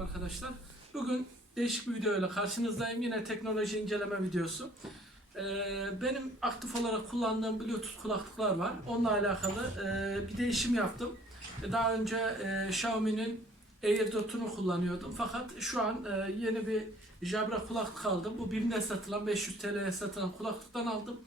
Arkadaşlar. Bugün değişik bir video ile karşınızdayım. Yine teknoloji inceleme videosu. Ee, benim aktif olarak kullandığım Bluetooth kulaklıklar var. Onunla alakalı e, bir değişim yaptım. E, Daha önce e, Xiaomi'nin AirDot'unu kullanıyordum. Fakat şu an e, yeni bir Jabra kulaklık aldım. Bu BİM'de satılan 500 TL'ye satılan kulaklıktan aldım.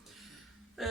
E,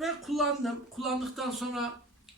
ve kullandım. Kullandıktan sonra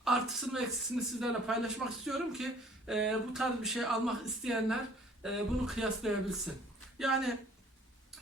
artısını ve eksisini sizlerle paylaşmak istiyorum ki e, bu tarz bir şey almak isteyenler e, bunu kıyaslayabilsin. Yani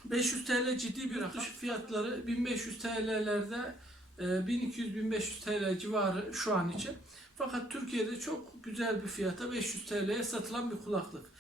500 TL ciddi bir rakam. Fiyatları 1500 TL'lerde e, 1200-1500 TL civarı şu an için. Fakat Türkiye'de çok güzel bir fiyata 500 TL'ye satılan bir kulaklık.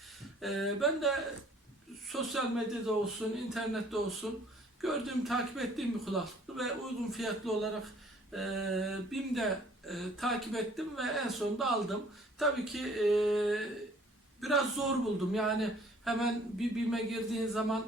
E, ben de sosyal medyada olsun, internette olsun gördüğüm, takip ettiğim bir kulaklıktı ve uygun fiyatlı olarak e, BİM'de e, takip ettim ve en sonunda aldım. Tabii ki e, biraz zor buldum. Yani hemen bir BİM'e girdiğin zaman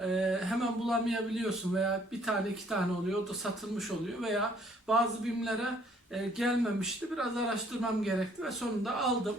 e, hemen bulamayabiliyorsun veya bir tane iki tane oluyor o da satılmış oluyor veya bazı BİM'lere e, gelmemişti. Biraz araştırmam gerekti ve sonunda aldım.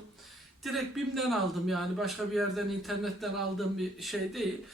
Direkt BİM'den aldım yani başka bir yerden internetten aldığım bir şey değil.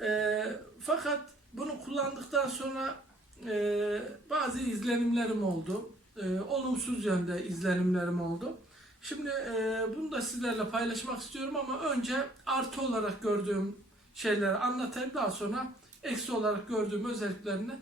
E, fakat bunu kullandıktan sonra e, bazı izlenimlerim oldu. E, olumsuz yönde izlenimlerim oldu. Şimdi e, bunu da sizlerle paylaşmak istiyorum ama önce artı olarak gördüğüm şeyleri anlatayım. Daha sonra eksi olarak gördüğüm özelliklerini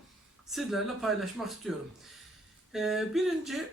sizlerle paylaşmak istiyorum. E, birinci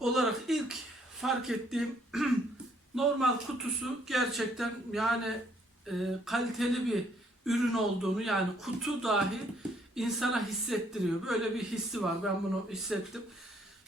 olarak ilk fark ettiğim normal kutusu gerçekten yani e, kaliteli bir ürün olduğunu yani kutu dahi insana hissettiriyor. Böyle bir hissi var. Ben bunu hissettim.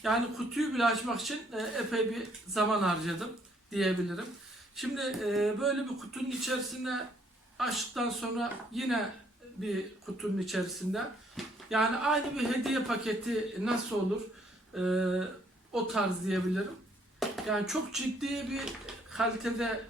Yani kutuyu bile açmak için e, epey bir zaman harcadım diyebilirim. Şimdi e, böyle bir kutunun içerisinde açtıktan sonra yine bir kutunun içerisinde yani aynı bir hediye paketi nasıl olur E, o tarz diyebilirim. Yani çok ciddi bir kalitede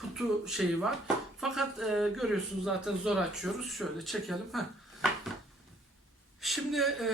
kutu şeyi var. Fakat görüyorsunuz zaten zor açıyoruz. Şöyle çekelim. Heh. Şimdi e,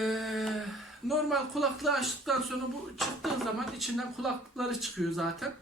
normal kulaklığı açtıktan sonra bu çıktığı zaman içinden kulaklıkları çıkıyor zaten.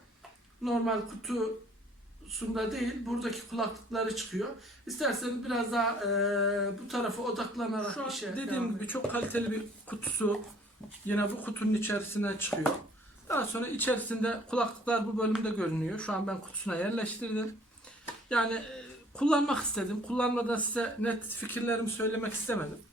Normal kutusunda değil buradaki kulaklıkları çıkıyor. İsterseniz biraz daha e, bu tarafa odaklanarak Şu işe dediğim devam gibi gibi çok kaliteli bir kutusu yine bu kutunun içerisinden çıkıyor. Daha sonra içerisinde kulaklıklar bu bölümde görünüyor. Şu an ben kutusuna yerleştirdim. Yani e, kullanmak istedim. Kullanmadan size net fikirlerimi söylemek istemedim.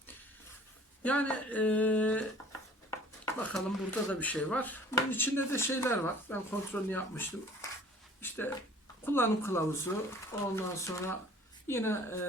Yani e, bakalım burada da bir şey var. Bunun içinde de şeyler var. Ben kontrolünü yapmıştım. İşte kullanım kılavuzu, ondan sonra yine e,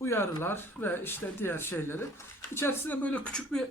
uyarılar ve işte diğer şeyleri. İçerisinde böyle küçük bir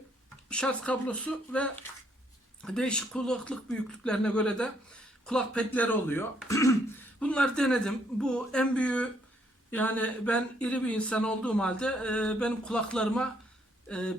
şarj kablosu ve değişik kulaklık büyüklüklerine göre de kulak petleri oluyor. Bunları denedim. Bu en büyüğü yani ben iri bir insan olduğum halde e, benim kulaklarıma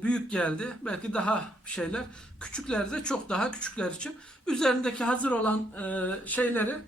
büyük geldi. Belki daha şeyler. Küçükler de çok daha küçükler için. Üzerindeki hazır olan e, şeyleri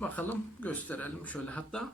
bakalım gösterelim şöyle hatta.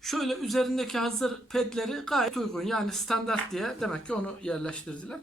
Şöyle üzerindeki hazır pedleri gayet uygun. Yani standart diye demek ki onu yerleştirdiler.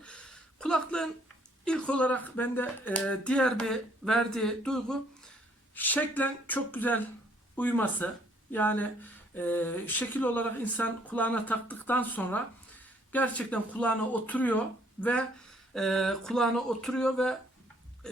Kulaklığın ilk olarak bende e, diğer bir verdiği duygu şeklen çok güzel uyuması. Yani e, şekil olarak insan kulağına taktıktan sonra gerçekten kulağına oturuyor ve e, kulağına oturuyor ve e,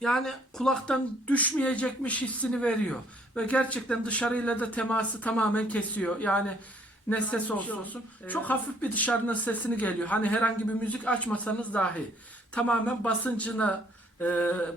yani kulaktan düşmeyecekmiş hissini veriyor. Ve gerçekten dışarıyla da teması tamamen kesiyor. Yani ne ses olsun olsun. Çok hafif bir dışarının sesini geliyor. Hani herhangi bir müzik açmasanız dahi tamamen basıncına e,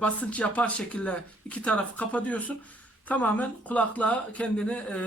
basınç yapar şekilde iki tarafı kapatıyorsun. Tamamen kulaklığa kendini e,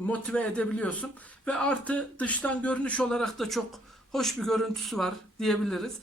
motive edebiliyorsun. Ve artı dıştan görünüş olarak da çok hoş bir görüntüsü var diyebiliriz.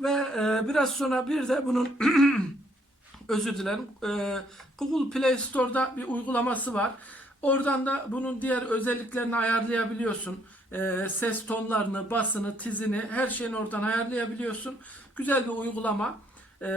Ve e, biraz sonra bir de bunun özür dilerim. e, Google Play Store'da bir uygulaması var. Oradan da bunun diğer özelliklerini ayarlayabiliyorsun. E, ses tonlarını, basını, tizini her şeyini oradan ayarlayabiliyorsun. Güzel bir uygulama. E,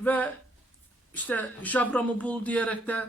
ve işte Jabram'ı bul diyerek de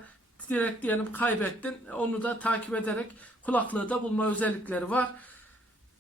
direkt diyelim kaybettin. Onu da takip ederek kulaklığı da bulma özellikleri var.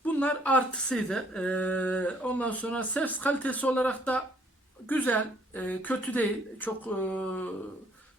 Bunlar artısıydı. Ee, ondan sonra ses kalitesi olarak da güzel, e, kötü değil. Çok e,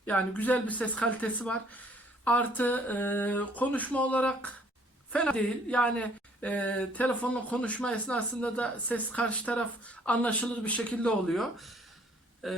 Yani güzel bir ses kalitesi var. Artı e, konuşma olarak fena değil. Yani e, telefonla konuşma esnasında da ses karşı taraf anlaşılır bir şekilde oluyor. E,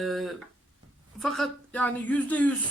fakat yani yüzde yüz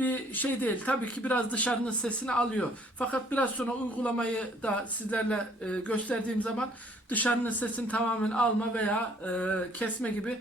bir şey değil. Tabii ki biraz dışarının sesini alıyor. Fakat biraz sonra uygulamayı da sizlerle e, gösterdiğim zaman dışarının sesini tamamen alma veya e, kesme gibi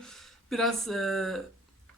biraz e,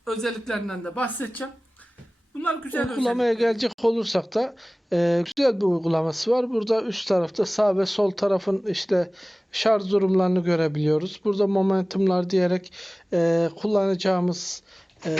özelliklerinden de bahsedeceğim. Bunlar güzel Uygulamaya özellikler. gelecek olursak da e, güzel bir uygulaması var. Burada üst tarafta sağ ve sol tarafın işte şarj durumlarını görebiliyoruz. Burada momentumlar diyerek e, kullanacağımız e,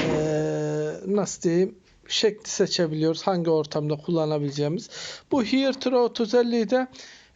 nasıl diyeyim şekli seçebiliyoruz. Hangi ortamda kullanabileceğimiz. Bu Here to 3050'de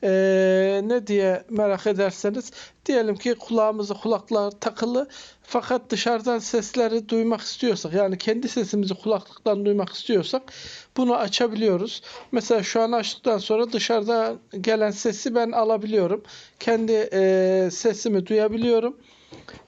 e, ne diye merak ederseniz diyelim ki kulağımızı kulaklar takılı fakat dışarıdan sesleri duymak istiyorsak yani kendi sesimizi kulaklıktan duymak istiyorsak bunu açabiliyoruz. Mesela şu an açtıktan sonra dışarıda gelen sesi ben alabiliyorum. Kendi e, sesimi duyabiliyorum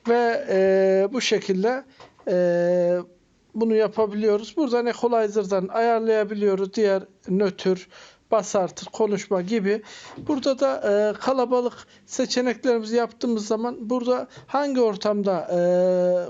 ve e, bu şekilde e, bunu yapabiliyoruz. Buradan equalizer'dan ayarlayabiliyoruz. Diğer nötr, bas artır, konuşma gibi. Burada da e, kalabalık seçeneklerimizi yaptığımız zaman burada hangi ortamda e,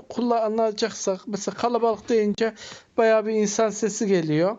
kullanacaksak mesela kalabalık deyince bayağı bir insan sesi geliyor.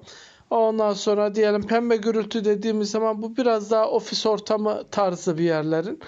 Ondan sonra diyelim pembe gürültü dediğimiz zaman bu biraz daha ofis ortamı tarzı bir yerlerin.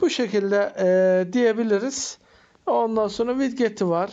Bu şekilde e, diyebiliriz. Ondan sonra widget'i var.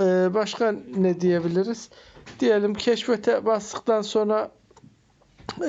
Ee, başka ne diyebiliriz? Diyelim keşfete bastıktan sonra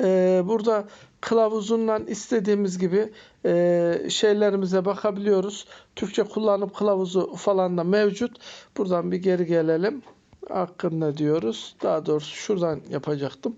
e, burada kılavuzundan istediğimiz gibi e, şeylerimize bakabiliyoruz. Türkçe kullanım kılavuzu falan da mevcut. Buradan bir geri gelelim. Hakkında diyoruz. Daha doğrusu şuradan yapacaktım.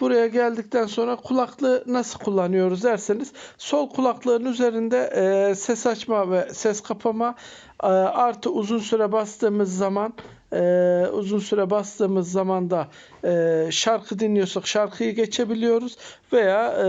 Buraya geldikten sonra kulaklığı nasıl kullanıyoruz derseniz sol kulaklığın üzerinde e, ses açma ve ses kapama e, artı uzun süre bastığımız zaman e, uzun süre bastığımız zaman da e, şarkı dinliyorsak şarkıyı geçebiliyoruz veya e,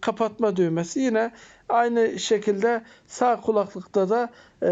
kapatma düğmesi yine aynı şekilde sağ kulaklıkta da e,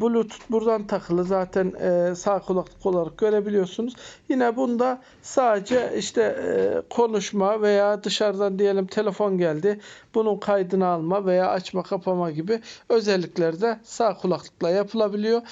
Bluetooth buradan takılı zaten e, sağ kulaklık olarak görebiliyorsunuz. Yine bunda sadece işte e, konuşma veya dışarıdan diyelim telefon geldi. Bunun kaydını alma veya açma kapama gibi özellikler de sağ kulaklıkla yapılabiliyor.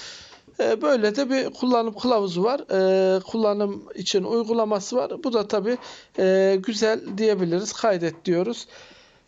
E, Böyle de bir kullanım kılavuzu var. E, kullanım için uygulaması var. Bu da tabii e, güzel diyebiliriz. Kaydet diyoruz.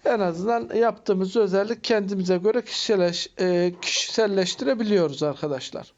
En azından yaptığımız özellik kendimize göre kişileş, e, kişiselleştirebiliyoruz arkadaşlar.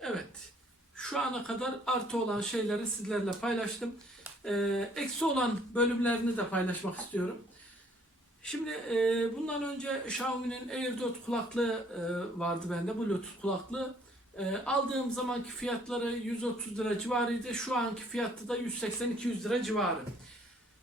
Evet. Şu ana kadar artı olan şeyleri sizlerle paylaştım. Ee, eksi olan bölümlerini de paylaşmak istiyorum. Şimdi e, bundan önce Xiaomi'nin AirDot kulaklığı vardı bende. Bluetooth kulaklığı. E, aldığım zamanki fiyatları 130 lira civarıydı. Şu anki fiyatı da 180-200 lira civarı.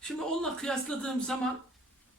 Şimdi onunla kıyasladığım zaman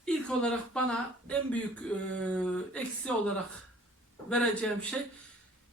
ilk olarak bana en büyük e, eksi olarak vereceğim şey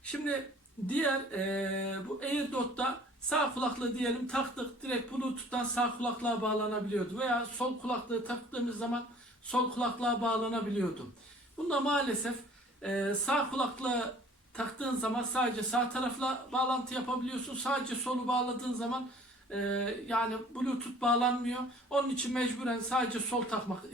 Şimdi diğer eee, bu AirDot'ta sağ kulaklığı diyelim taktık direkt Bluetooth'tan sağ kulaklığa bağlanabiliyordu veya sol kulaklığı taktığımız zaman sol kulaklığa bağlanabiliyordu. Bunda maalesef eee, sağ kulaklığı taktığın zaman sadece sağ tarafla bağlantı yapabiliyorsun. Sadece solu bağladığın zaman eee, yani Bluetooth bağlanmıyor. Onun için mecburen sadece sol takmak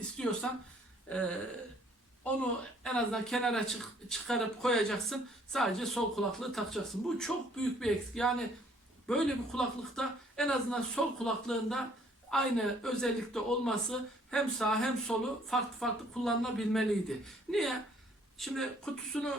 istiyorsan eee onu en azından kenara çık- çıkarıp koyacaksın. Sadece sol kulaklığı takacaksın. Bu çok büyük bir eksik. Yani böyle bir kulaklıkta en azından sol kulaklığında aynı özellikte olması hem sağ hem solu farklı farklı kullanılabilmeliydi. Niye? Şimdi kutusunu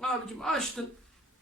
abicim açtın.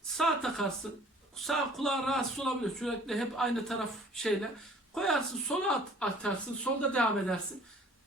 Sağ takarsın. Sağ kulağın rahatsız olabilir. Sürekli hep aynı taraf şeyle. Koyarsın sola at, atarsın. Solda devam edersin.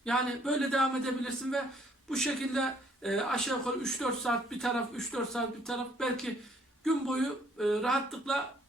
Yani böyle devam edebilirsin ve bu şekilde e, aşağı yukarı 3-4 saat bir taraf, 3-4 saat bir taraf belki gün boyu e, rahatlıkla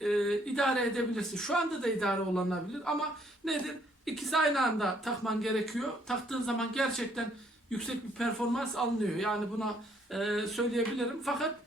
e, idare edebilirsin. Şu anda da idare olunabilir ama nedir? İkisi aynı anda takman gerekiyor. Taktığın zaman gerçekten yüksek bir performans alınıyor. Yani buna e, söyleyebilirim. Fakat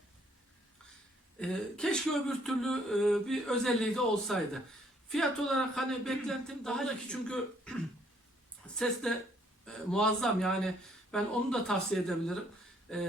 e, keşke öbür türlü e, bir özelliği de olsaydı. Fiyat olarak hani beklentim daha ki çünkü ses de e, muazzam yani ben onu da tavsiye edebilirim. E,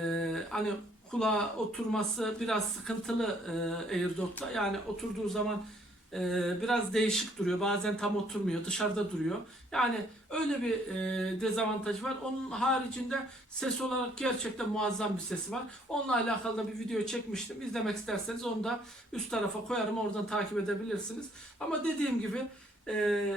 hani kulağa oturması biraz sıkıntılı e, AirDot'ta yani oturduğu zaman Ee, biraz değişik duruyor. Bazen tam oturmuyor. Dışarıda duruyor. Yani öyle bir e, dezavantajı var. Onun haricinde ses olarak gerçekten muazzam bir sesi var. Onunla alakalı da bir video çekmiştim. İzlemek isterseniz onu da üst tarafa koyarım. Oradan takip edebilirsiniz. Ama dediğim gibi e,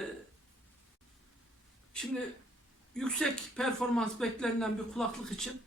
şimdi yüksek performans beklenilen bir kulaklık için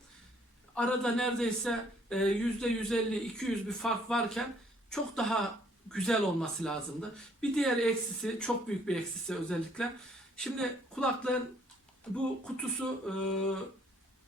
arada neredeyse e, yüzde 150-200 bir fark varken çok daha güzel olması lazımdı. Bir diğer eksisi, çok büyük bir eksisi özellikle. Şimdi kulaklığın bu kutusu e,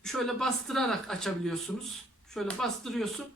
şöyle bastırarak açabiliyorsunuz. Şöyle bastırıyorsun,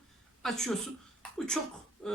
açıyorsun. Bu çok e,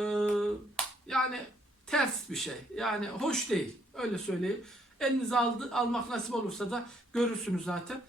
yani ters bir şey. Yani hoş değil. Öyle söyleyeyim. Elinize aldı, almak nasip olursa da görürsünüz zaten.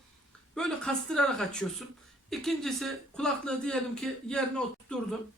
Böyle kastırarak açıyorsun. İkincisi kulaklığı diyelim ki yerine oturturdum.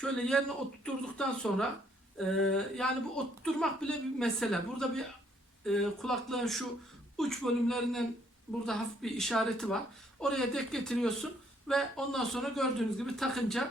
Şöyle yerine oturturduktan sonra e, yani bu oturtmak bile bir mesele. Burada bir e, kulaklığın şu uç bölümlerinden burada hafif bir işareti var. Oraya dek getiriyorsun ve ondan sonra gördüğünüz gibi takınca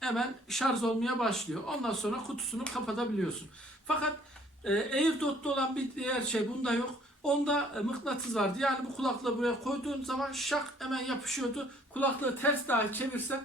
hemen şarj olmaya başlıyor. Ondan sonra kutusunu kapatabiliyorsun. Fakat e, AirDot'ta olan bir diğer şey bunda yok. Onda e, mıknatıs vardı. Yani bu kulaklığı buraya koyduğun zaman şak hemen yapışıyordu. Kulaklığı ters dahi çevirsen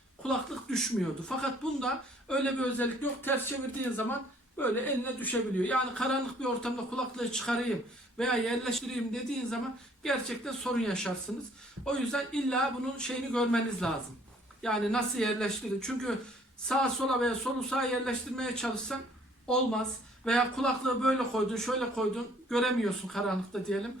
kulaklık düşmüyordu. Fakat bunda öyle bir özellik yok. Ters çevirdiğin zaman böyle eline düşebiliyor. Yani karanlık bir ortamda kulaklığı çıkarayım veya yerleştireyim dediğin zaman gerçekten sorun yaşarsınız. O yüzden illa bunun şeyini görmeniz lazım. Yani nasıl yerleştirin? Çünkü sağa sola veya solu sağa yerleştirmeye çalışsan olmaz. Veya kulaklığı böyle koydun, şöyle koydun, göremiyorsun karanlıkta diyelim.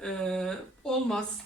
Ee, olmaz.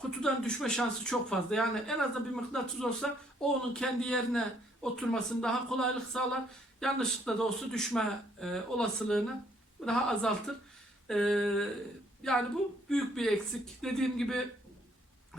Kutudan düşme şansı çok fazla. Yani en azından bir mıknatıs olsa o onun kendi yerine oturmasını daha kolaylık sağlar. Yanlışlıkla da olsa düşme e, olasılığını daha azaltır. Ee, yani bu büyük bir eksik. Dediğim gibi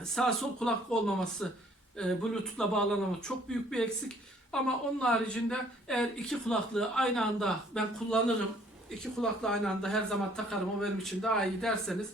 sağ sol kulaklık olmaması, e, Bluetooth'la bağlanamaması çok büyük bir eksik. Ama onun haricinde eğer iki kulaklığı aynı anda ben kullanırım, iki kulaklığı aynı anda her zaman takarım o benim için daha iyi derseniz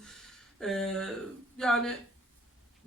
e, yani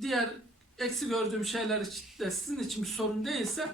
diğer eksi gördüğüm şeyler de sizin için bir sorun değilse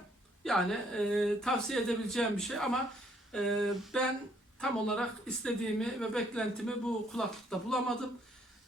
yani e, tavsiye edebileceğim bir şey ama e, ben tam olarak istediğimi ve beklentimi bu kulaklıkta bulamadım.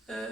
E,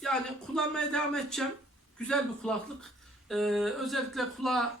yani kullanmaya devam edeceğim. Güzel bir kulaklık. E, özellikle kulağa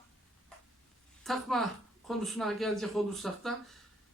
takma konusuna gelecek olursak da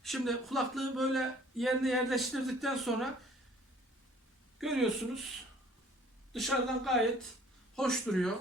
şimdi kulaklığı böyle yerine yerleştirdikten sonra görüyorsunuz dışarıdan gayet hoş duruyor.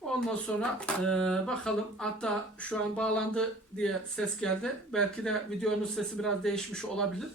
Ondan sonra eee, bakalım hatta şu an bağlandı diye ses geldi. Belki de videonun sesi biraz değişmiş olabilir.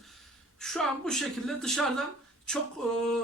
Şu an bu şekilde dışarıdan çok eee,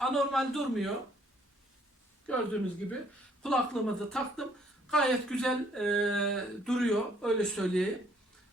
anormal durmuyor. Gördüğünüz gibi kulaklığımı da taktım. Gayet güzel eee, duruyor öyle söyleyeyim.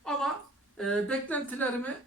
Ama eee, beklentilerimi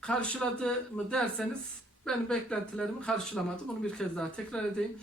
karşıladı mı derseniz benim beklentilerimi karşılamadı. Bunu bir kez daha tekrar edeyim.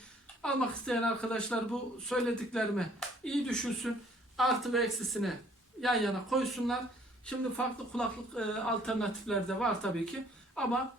Almak isteyen arkadaşlar bu söylediklerimi iyi düşünsün. Artı ve eksisini yan yana koysunlar. Şimdi farklı kulaklık e, alternatifler de var tabii ki. Ama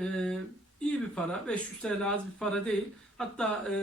e, iyi bir para. 500 TL az bir para değil. Hatta e,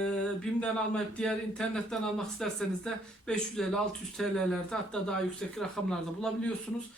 BİM'den almayıp diğer internetten almak isterseniz de 550-600 TL'lerde hatta daha yüksek rakamlarda bulabiliyorsunuz.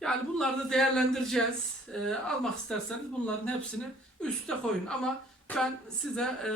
Yani bunları da değerlendireceğiz. E, almak isterseniz bunların hepsini üste koyun. Ama ben size e,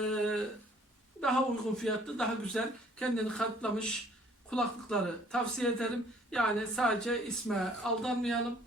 daha uygun fiyatlı, daha güzel, kendini kanıtlamış kulaklıkları tavsiye ederim. Yani sadece isme aldanmayalım.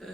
E,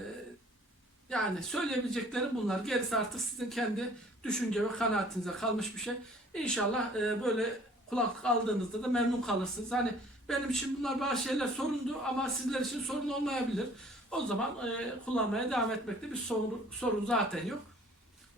yani söyleyebileceklerim bunlar. Gerisi artık sizin kendi düşünce ve kanaatinize kalmış bir şey. İnşallah e, böyle kulaklık aldığınızda da memnun kalırsınız. Hani benim için bunlar bazı şeyler sorundu ama sizler için sorun olmayabilir. O zaman e, kullanmaya devam etmekte bir sorun, sorun zaten yok.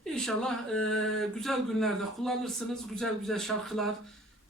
İnşallah e, güzel günlerde kullanırsınız. Güzel güzel şarkılar,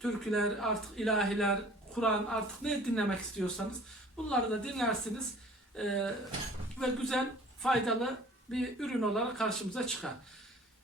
türküler, artık ilahiler, Kur'an artık ne dinlemek istiyorsanız bunları da dinlersiniz. E, ve güzel, faydalı bir ürün olarak karşımıza çıkar.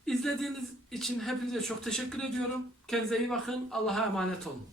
İzlediğiniz için hepinize çok teşekkür ediyorum. Kendinize iyi bakın. Allah'a emanet olun.